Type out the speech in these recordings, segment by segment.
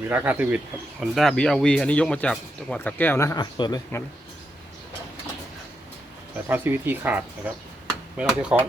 วีระคาร์ทวิตฮอนด้าบีอาวีอันนี้ยกมาจากจังหวัดสระแก้วนะอะเปิดเลยงั้นสายพาสซีวิทีขาดนะครับ ไม่ต้องใช้ค้อน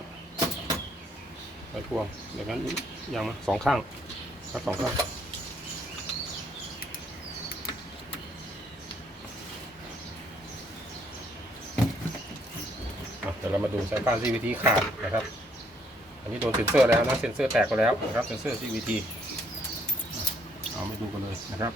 สายพวงเดี๋ยวนั้นยังมาสองข้างครับสองข้างเดี๋ยวเรามาดูสายพาสซีวิทีขาดนะครับ อันนี้โดนเซ็นเซอร์แล้วนะ เซ็นเซอร์แตกไปแล้วนะครับ เซ็นเซอร์ CVT เอามาดูกันเลยนะครับ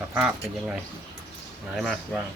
สภาพเป็นยังไงหงายมาวาง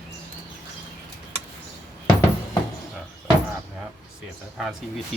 สภาพนะครับ เศษสายพาน CVT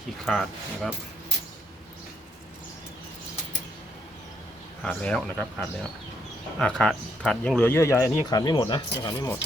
ที่ขาดนะครับขาดแล้วนะครับขาดแล้วอะขาดขาดยังเหลือเยื่อใยอันนี้ขาดไม่หมดนะยังขาดไม่หมด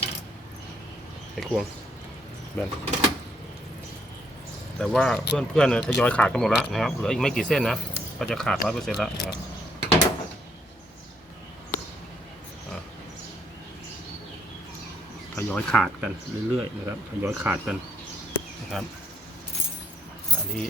ไอ้ควงเบนแต่ว่าเพื่อนเพื่อนๆทยอยขาดกันหมดแล้วนะครับเหลืออีกไม่กี่เส้นนะก็จะขาดร้อยเปอร์เซ็นต์แล้วนะครับ ทยอยขาดกันเรื่อยๆนะครับทยอยขาดกันนะครับ อันนี้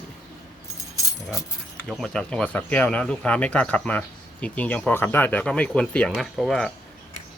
นะครับยกมาจากจังหวัดสระแก้วนะ ลูกค้าไม่กล้าขับมา จริง ๆ ยังพอขับได้แต่ก็ไม่ควรเสี่ยงนะ เพราะว่า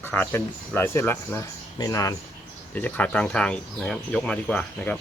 ขาดเป็นหลายเส้นละนะ ไม่นานเดี๋ยวจะขาดกลางทางอีกนะครับยกมาดีกว่านะครับ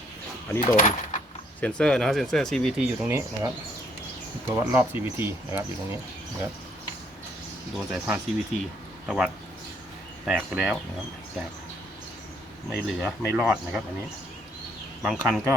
อันนี้โดนเซ็นเซอร์นะครับเซ็นเซอร์ CVT อยู่ตรงนี้นะครับตัววัดรอบ CVT นะครับอยู่ตรงนี้นะครับโดนสายพาน CVT ตวัดแตกไปแล้วนะครับแตก ไม่เหลือไม่รอดนะครับ อันนี้ บางคันก็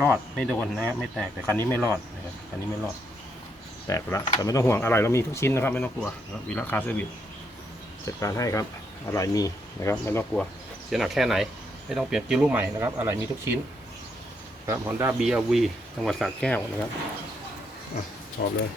รอดไม่โดนนะครับไม่แตกแต่คันนี้ไม่รอดนะครับคันนี้ไม่รอด แตกล้วแต่ไม่ต้องห่วงอะไรเรามีทุกชิ้นนะครับ ไม่ต้องกลัววีระคาร์เซอร์วิสจัดการให้ครับ อะไรมีนะครับไม่ต้องกลัวเสียหนักแค่ไหน ไม่ต้องเปลี่ยนกิโลใหม่นะครับ อะไรมีทุกชิ้น ครับ Honda BRV จังหวัดสระแก้วนะครับอชอบเลย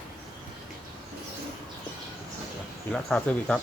วีระคาร์เซอร์วิสครับ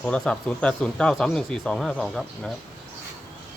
โทรศัพท์ 0 8 0 9 3 1 4 2 5 2 ครับนะครับ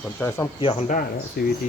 สนใจซ่อมเกียร์ฮอนด้านะครับ CVT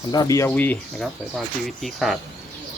Honda BRV นะครับสายพาน CVT ขาด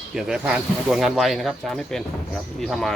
เปลี่ยนสายพานมาด่วนงานไวนะครับ ช้าไม่เป็นนะครับนี่ทำมา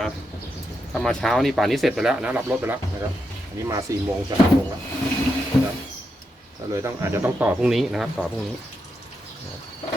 ทำมาเช้านี่ป่านนี้เสร็จไปแล้วนะรับรถไปแล้วนะครับ อันนี้มา4โมงจะ5โมงแล้วนะครับก็เลยต้องอาจจะต้องต่อพรุ่งนี้นะครับ ต่อพรุ่งนี้ ปา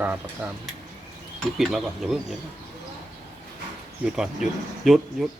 กาปากกาหยุดปิดมาก่อนอย่าเพิ่งอย่าเพิ่งหยุดก่อนหยุดหยุดหยุด